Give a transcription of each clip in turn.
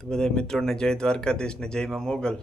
તો બધા મિત્રોને જય દ્વારકાધીશ ને જય માં મોગલ.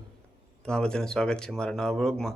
તો આ બધાને સ્વાગત છે મારા નવા બ્લોગમાં.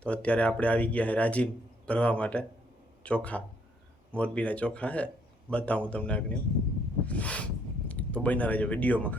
તો અત્યારે આપણે આવી ગયા છે રાજીમ ભરવા માટે. ચોખા. મોરબીના ચોખા હે. બતાવું તમને અગ્નિ તો બન્યા રહેજો વિડીયોમાં.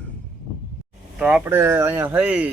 તો આપણે અહીંયા હઈ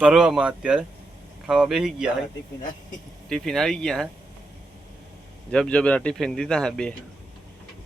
ભરવામાં અત્યારે. ખાવા બેસી ગયા હે. ટિફિન આવી. ગયા હે. જબ જબરા ટિફિન દીધા હે બે.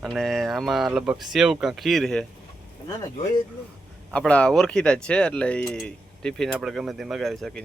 અને આમાં લગભગ સેવ કાં ખીર છે ના ના જોઈએ જ નહીં આપણા ઓળખીતા જ છે એટલે એ ટિફિન આપણે ગમે તે મગાવી શકીએ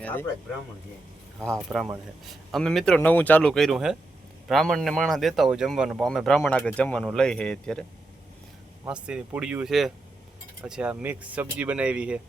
હા બ્રાહ્મણ છે. અમે મિત્રો નવું ચાલુ કર્યું છે. બ્રાહ્મણને માણસ દેતા હોય જમવાનું પણ અમે બ્રાહ્મણ આગળ જમવાનું લઈ છે અત્યારે. મસ્તીની પૂડિયું છે. પછી આ મિક્સ સબ્જી બનાવી છે.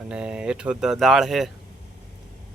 અને હેઠો દાળ છે.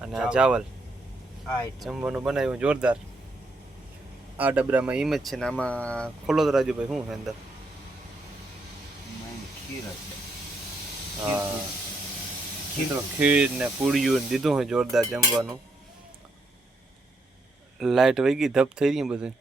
અને આ ચાવલ. જમવાનું બનાવ્યું જોરદાર. આ ડબરામાં એમ જ છે ને આમાં ખોલો રાજુભાઈ શું છે અંદર? ખીર ને પૂડિયું ને દીધું હોય જોરદાર જમવાનું. લાઈટ વહી ગઈ ધપ થઈ ગઈ બધું.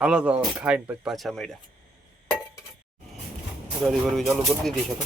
હાલો તો ખાઈને પછી પાછા મળ્યા. ગાડી ભરવી ચાલુ કરી દીધી છે તો.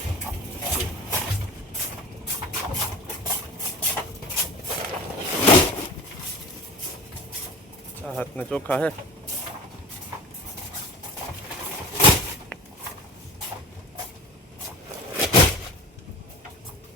હાથના ચોખા હે.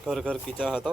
ઘર ઘર કી હતો.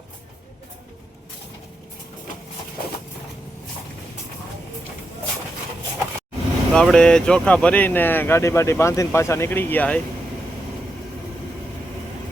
આપણે ચોખા ભરીને ગાડી બાડી બાંધીને પાછા નીકળી ગયા હે.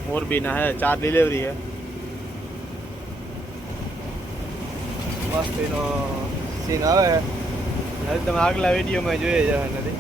મોરબીના હે, ચાર ડિલિવરી હે. મસ્ત એનો સીન આવે. હે તમે આગલા વિડીયોમાં જોઈએ જવા નથી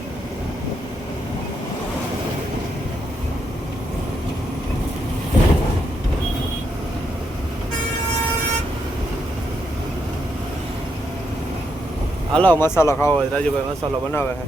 હાલો મસાલો ખાવો હોય રાજુભાઈ મસાલો બનાવે છે.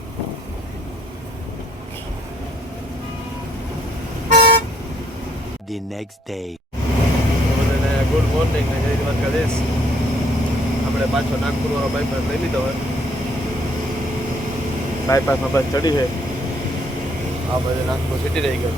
The next day. Good morning જય દ્વારકાધીશ. આપણે પાછો નાગપુર વાળો બાયપાસ લઈ લીધો હોય. બાયપાસમાં બસ ચડી છે. આ બધું નાગપુર સિટી રહી ગયું.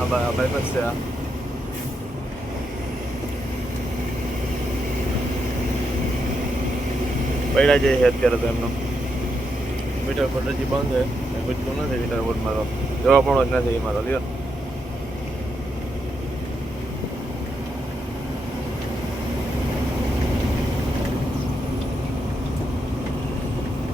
આ બાયપાસ છે આ. પડ્યા જાય છે અત્યારે તો એમનો. મીટર પર હજી બંધ. છે બચતું નથી મીટર બોર્ડમાં તો જવા પણ જ નથી એમાં તો લ્યો.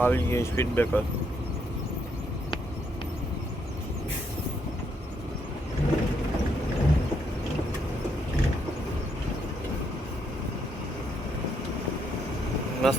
આવી ગઈ સ્પીડ બ્રેકર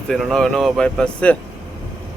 મસ્તીનો નવો નવો બાયપાસ છે.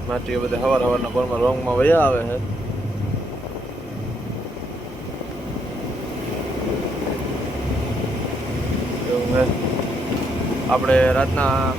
માટીઓ બધે હવાર હવારના પોરમાં રોંગમાં વયા આવે છે. આપણે રાતના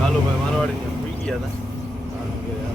કાલુભાઈ મારવાડી પી ગયા હતા.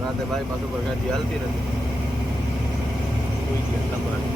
રાતે બાયપાસ ઉપર ગાડી હાલતી નથી. સુઈ ગયા તમારે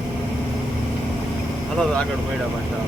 હાલો, આગળ મળ્યા પાછા.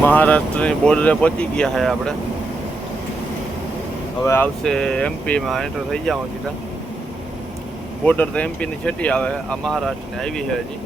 મહારાષ્ટ્રની બોર્ડરે પહોંચી ગયા છે આપણે. હવે આવશે એમપીમાં એન્ટર થઈ જાવ સીધા. બોર્ડર તો એમપીની છેટી આવે, આ મહારાષ્ટ્રની આવી છે હજી.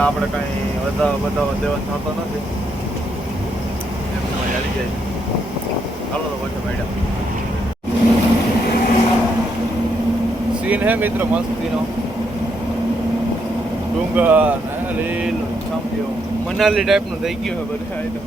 આપણે કઈ વધારો વધારો દેવાનો થતો નથી. એમનો હાલી જાય. ચાલો તો પાછા મેડમ સીન હે મિત્ર, મસ્તીનો. ડુંગર લીલું છાંભ્યો મનાલી ટાઈપનું થઈ ગયું છે બધા તો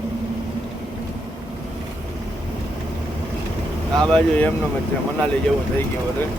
આ બાજુ એમનો છે, મનાલી જેવું થઈ ગયું બધું.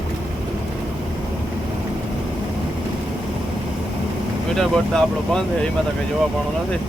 મીટર બોર્ડ તો આપણો બંધ છે, એમાં તો કઈ જોવા પણ નથી.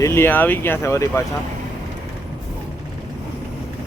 દિલ્હી આવી ગયા છે વળી પાછા.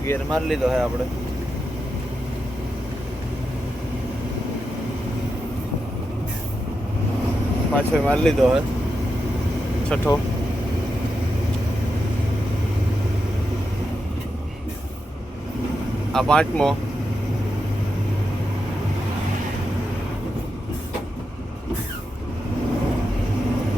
ગેર મારી લીધો હે આપણે પાછો મારી લીધો હે છઠ્ઠો આ પાંચમો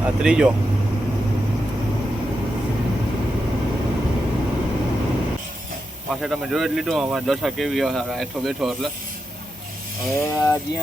આ ત્રીજો પાસે તમે જોઈ જ લીધું અમારે દશા કેવી હશે હેઠો બેઠો એટલે. હવે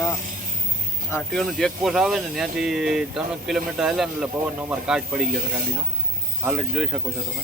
આ ટ્રેનનું ચેકપોસ્ટ આવે ને, ત્યાંથી ત્રણ કિલોમીટર હાલ્યા ને એટલે પવનનો અમારે કાચ પડી ગયો ગાડીનો. હાલ જ જોઈ શકો છો તમે.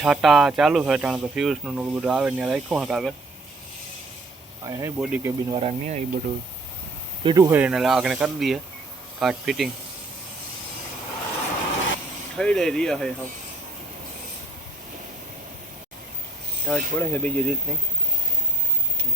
છાટા ચાલુ હોય ત્યાં તો ફ્યુઝનું ને બધું આવે ત્યાં રાખ્યું હોય કાગળ અહીં બોડી કેબિન વાળાની એ બધું પીઠું હોય એને આગળ કરી દઈએ. કાચ ફિટિંગ થઈ રહી રહ્યા હે હવે. ચાર્જ પડે છે બીજી રીતની.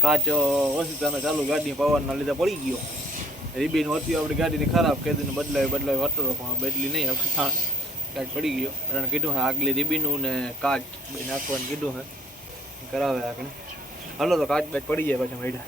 કાચો ઓછી તમે ચાલુ ગાડી પવનના લીધે પડી ગયો. રિબિન હોતી આપણી ગાડીને ખરાબ કીધું બદલાવી બદલાવી વાતો પણ બદલી નહીં આપણે કાચ પડી ગયો. અને કીધું હા આગલી રીબીનું ને કાચ. બે નાખવાનું કીધું હે કરાવે આપણે હલો તો કાચ બાચ પડી જાય પાછા મેળા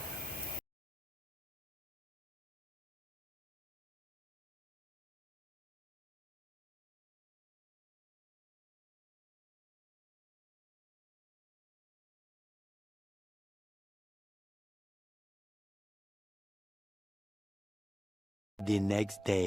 The next day.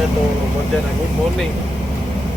એ તો બધાને ગુડ મોર્નિંગ.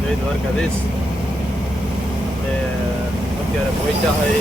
જય દ્વારકાધીશ. આપણે અત્યારે પહોંચ્યા હોય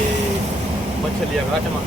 મચ્છલિયા ઘાટમાં.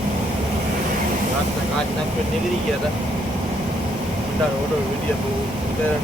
ઘાટના કાચ નાખીને નીકળી ગયા હતા. મોટા ઓડો વીડિયો બધા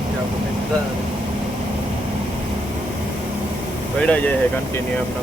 પડ્યા જાય છે કન્ટિન્યુ એમને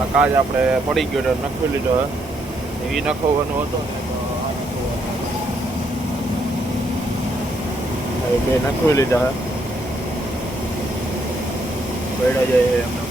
આ કાચ આપણે પડી ગયો નખવી લીધો એ નખવવાનો હતો ને તો આ નખવવાનો હતો. હવે બે નખવી લીધા હે પડ્યા જાય છે એમને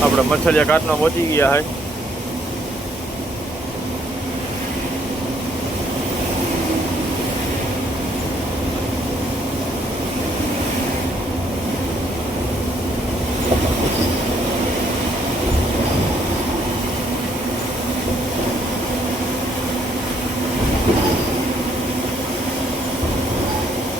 આપણે મચ્છરિયા ઘાટમાં પહોંચી ગયા હોય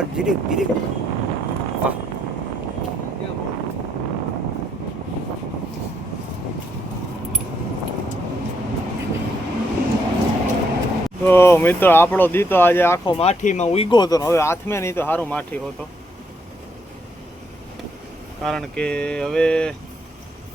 યાર ધીરેક ધીરેક તો મિત્ર, આપણો દીતો આજે આખો માઠીમાં ઉગ્યો હતો હવે હાથમાં નહીં તો સારું માઠી હોતો. કારણ કે હવે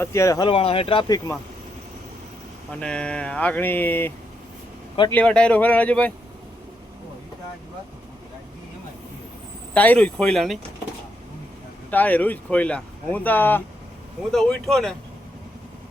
અત્યારે હલવાણા છે ટ્રાફિકમાં. અને આગણી, કેટલી વાર ટાયરો ફેરવે રાજુભાઈ ટાયર જ ખોઈલા નહીં. ટાયરો જ ખોઈલા હું તો હું તો ઉઠ્યો ને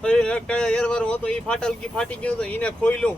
તો એક ટાયર એરવાર હતો એ ફાટલ કી ફાટી ગયો તો એને ખોઈલું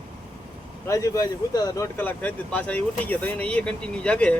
રાજુભાઈ હુતા દોઢ કલાક થઈ હતી પાછા એ ઉઠી ગયો તો એને એ કન્ટિન્યુ જાગે.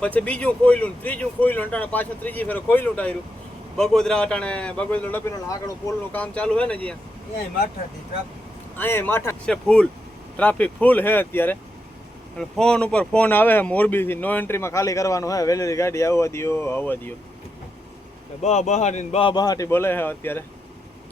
પછી બીજું ખોઈલું ત્રીજું ખોઈલું અટાણે પાછું ત્રીજી ફેરો ખોઈલું ટાયરું. બગોદરા અટાણે બગોદરા લપીનો હાકડો પોલનું કામ ચાલુ હોય ને જ્યાં? અહીંયા માઠા અહીંયા માઠા છે ફૂલ ટ્રાફિક ફૂલ હે અત્યારે. અને ફોન ઉપર ફોન આવે છે મોરબીથી, નો એન્ટ્રીમાં ખાલી કરવાનું હે વેલેરી ગાડી આવવા દ્યો આવવા દ્યો. એટલે બહ બહાટી બહ બહાટી બોલે છે અત્યારે.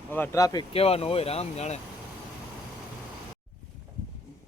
હવે ટ્રાફિક કેવાનું હોય રામ જાણે.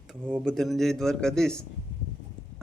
તો બધાને જય દ્વારકાધીશ.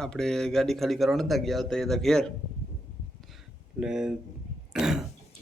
આપણે ગાડી ખાલી કરવા નતા ગયા હતા એ ઘેર. એટલે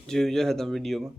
જોયું જશે તમે વિડીયોમાં.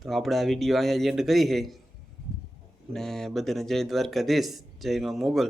તો આપણે આ વીડિયો અહીંયા જ એન્ડ કરી છે ને બધાને જય દ્વારકાધીશ, જય માં મોગલ.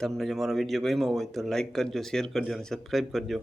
તમને જો મારો વીડિયો ગમ્યો હોય તો લાઇક કરજો શેર કરજો અને સબસ્ક્રાઈબ કરજો.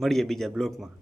મળીએ બીજા બ્લોગમાં